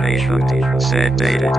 Patient sedated.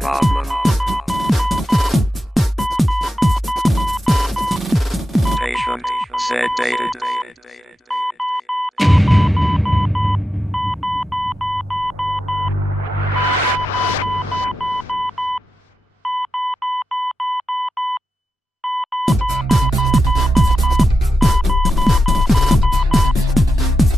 Problem. Patient sedated.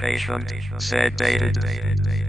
Patient sedated.